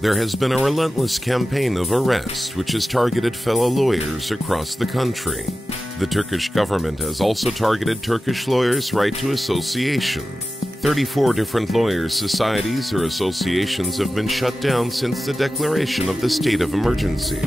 There has been a relentless campaign of arrest which has targeted fellow lawyers across the country. The Turkish government has also targeted Turkish lawyers' right to association. 34 different lawyers' societies or associations have been shut down since the declaration of the state of emergency.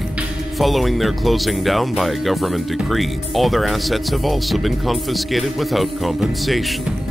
Following their closing down by a government decree, all their assets have also been confiscated without compensation.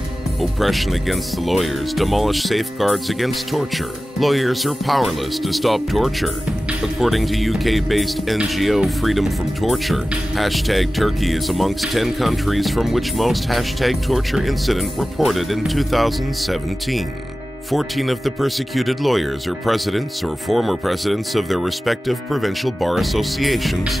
Oppression against the lawyers demolish safeguards against torture. Lawyers are powerless to stop torture. According to UK based NGO Freedom from Torture, hashtag Turkey is amongst 10 countries from which most hashtag torture incident reported in 2017. 14 of the persecuted lawyers are presidents or former presidents of their respective provincial bar associations,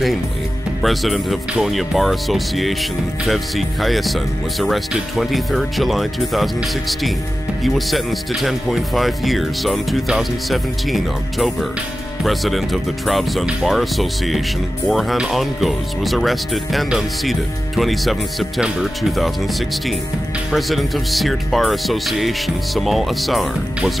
namely, President of Konya Bar Association Fevzi Kayacan was arrested 23 July 2016. He was sentenced to 10.5 years on 2017 October. President of the Trabzon Bar Association, Orhan Ongoz, was arrested and unseated 27 September 2016. President of Siirt Bar Association, Samal Asar, was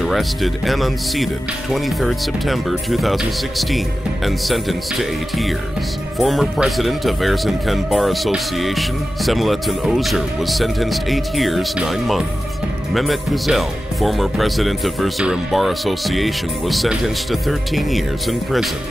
arrested and unseated 23 September 2016 and sentenced to eight years. Former president of Erzincan Bar Association, Semletin Ozer, was sentenced eight years, nine months. Mehmet Güzel, former president of Erzurum Bar Association, was sentenced to 13 years in prison.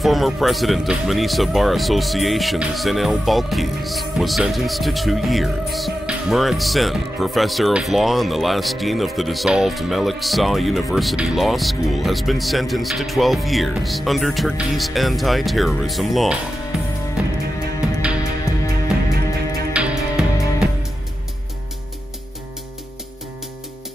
Former president of Manisa Bar Association, Zeynel Balkis, was sentenced to two years. Murat Sen, professor of law and the last dean of the dissolved Melik Sah University Law School, has been sentenced to 12 years under Turkey's anti terrorism law.